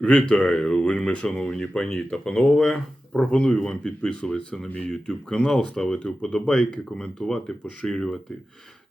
Вітаю, вельми шановні пані та панове. Пропоную вам підписуватися на мій YouTube канал, ставити вподобайки, коментувати, поширювати,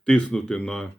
тиснути на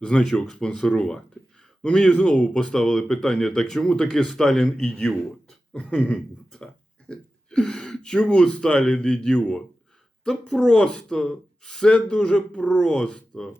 значок спонсорувати. Ну, мені знову поставили питання: так чому таки Сталін ідіот? Чому Сталін ідіот? Та просто, все дуже просто.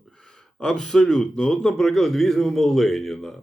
Абсолютно. От, наприклад, візьмемо Леніна.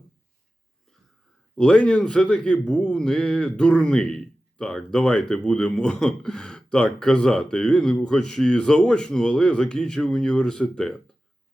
Ленін все-таки був не дурний. Так, давайте будемо так казати. Він, хоч і заочно, але закінчив університет.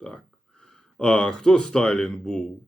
Так. А хто Сталін був?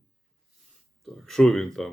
Так, що він там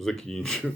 закінчив?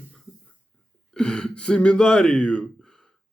Семінарію.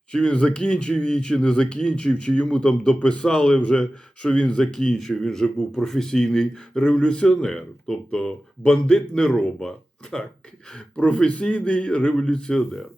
Чи він закінчив її, чи не закінчив, чи йому там дописали вже, що він закінчив. Він же був професійний революціонер, тобто бандит не роба. Так, професійний революціонер.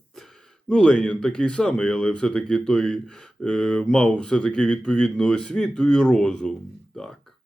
Ну, Ленін такий самий, але все-таки той е, мав все-таки відповідну освіту і розум. Так,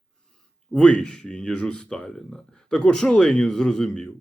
вищий, ніж у Сталіна. Так от, що Ленін зрозумів?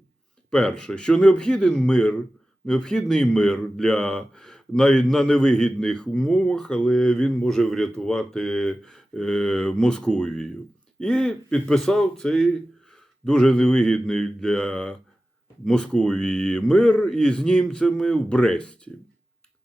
Перше, що необхіден мир, необхідний мир для навіть на невигідних умовах, але він може врятувати е, Московію. І підписав цей дуже невигідний для Московії мир із німцями в Бресті.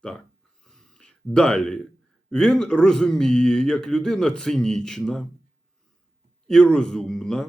Так. Далі. Він розуміє, як людина цинічна і розумна,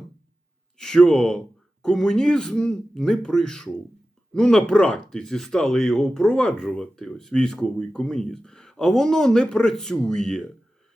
що комунізм не пройшов. Ну, на практиці стали його впроваджувати, ось військовий комунізм. А воно не працює.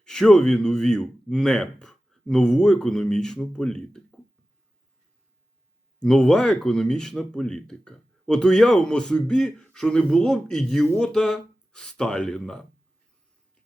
Що він увів? НЕП нову економічну політику. Нова економічна політика. От уявимо собі, що не було б ідіота Сталіна.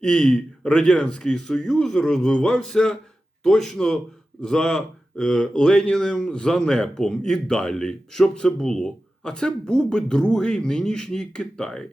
І Радянський Союз розвивався точно за е, Леніним, за НЕПом і далі. Що б це було? А це був би другий нинішній Китай.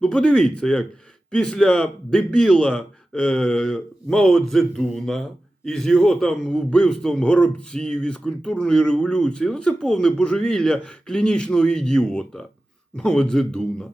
Ну, подивіться, як після дебіла е, Мао Цзедуна із його там вбивством горобців, із культурної революції, ну це повне божевілля клінічного ідіота Мао Цзедуна.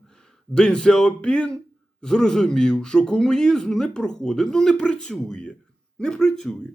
Ден Сяопін зрозумів, що комунізм не проходить, ну не працює. Не працює.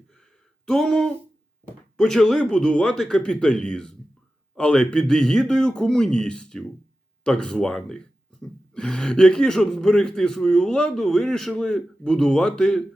Тому почали будувати капіталізм але під егідою комуністів, так званих, які, щоб зберегти свою владу, вирішили будувати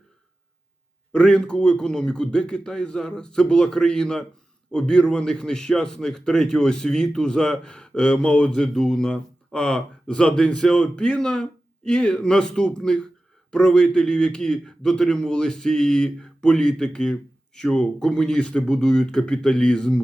ринкову економіку. Де Китай зараз? Це була країна обірваних нещасних третього світу за е, Мао Цзедуна, а за Ден Сяопіна і наступних правителів, які дотримувалися цієї політики, що комуністи будують капіталізм.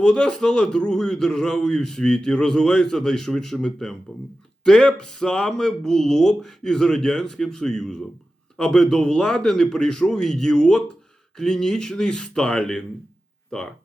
Вона стала другою державою в світі, розвивається найшвидшими темпами. Те б саме було б із Радянським Союзом, аби до влади не прийшов ідіот клінічний Сталін. Так.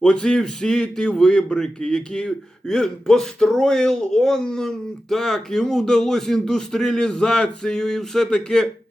Оці всі ті вибрики, які він построїв, он так, йому вдалося індустріалізацію і все таке.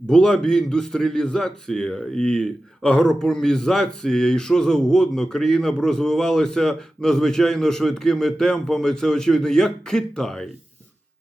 Була б і індустріалізація, і агропромізація, і що завгодно, країна б розвивалася надзвичайно швидкими темпами, це очевидно, як Китай.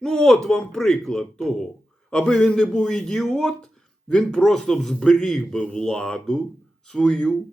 Ну, от вам приклад того. Аби він не був ідіот, він просто б зберіг би владу свою,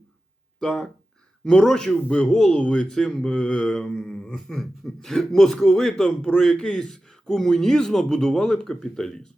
так, морочив би голови цим е, московитам про якийсь комунізм, а будували б капіталізм.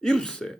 І все.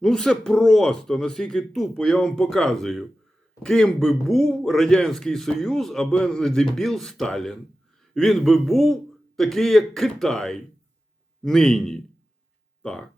Ну, все просто, наскільки тупо, я вам показую. Ким би був Радянський Союз, аби не дебіл Сталін. Він би був такий, як Китай нині. Так.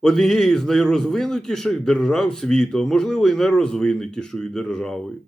Однією з найрозвинутіших держав світу, а можливо, і найрозвинутішою державою.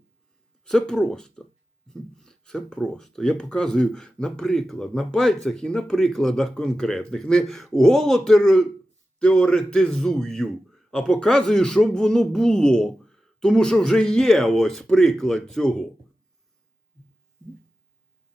Все просто. Все просто. Я показую наприклад, на пальцях і на прикладах конкретних. Не голотеоретизую а показую, щоб воно було. Тому що вже є ось приклад цього.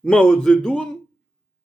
Мао Цзедун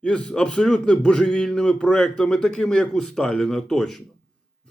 із абсолютно божевільними проектами, такими, як у Сталіна, точно.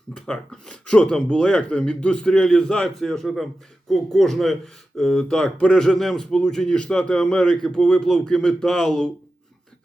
Так. Що там було, як там, індустріалізація, що там кожне е, так, переженем Сполучені Штати Америки по виплавки металу,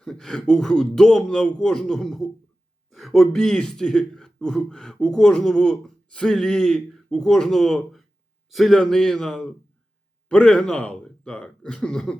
дом на в кожному обісті, у, у кожному селі, у кожного селянина. Перегнали. Так.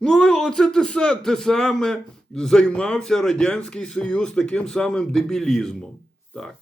Ну, оце те, те саме займався Радянський Союз таким самим дебілізмом. Так.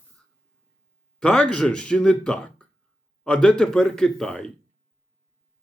Так же чи не так? А де тепер Китай?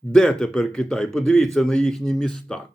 Де тепер Китай? Подивіться на їхні міста.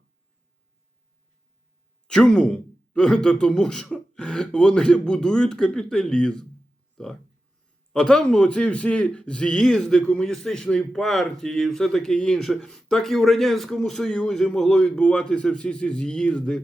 Чому? Тому що вони будують капіталізм. Так. А там оці всі з'їзди комуністичної партії і все таке інше. Так і в Радянському Союзі могло відбуватися всі ці з'їзди,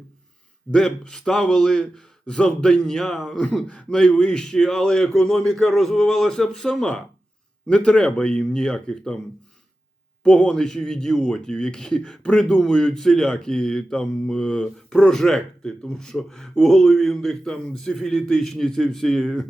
де б ставили завдання найвищі, але економіка розвивалася б сама. Не треба їм ніяких там погоничів ідіотів, які придумують всілякі там е, прожекти, тому що у голові в них там сифілітичні ці всі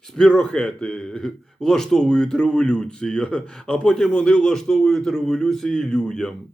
спірохети влаштовують революції, а потім вони влаштовують революції людям.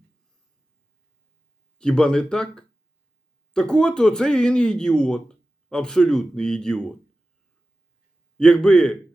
Хіба не так? Так от, оце він ідіот, абсолютний ідіот. Якби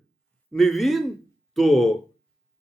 не він, то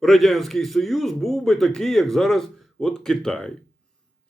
Радянський Союз був би такий, як зараз от Китай.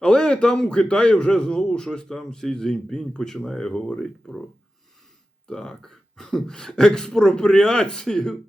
Але там у Китаї вже знову щось там Сі Цзіньпінь починає говорити про так, експропріацію.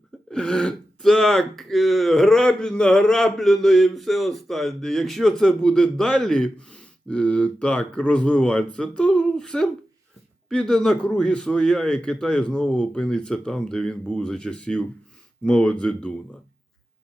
Так, е, граб, награблено і все останнє. Якщо це буде далі е, так розвиватися, то все піде на круги своя, і Китай знову опиниться там, де він був за часів Мао Цзедуна.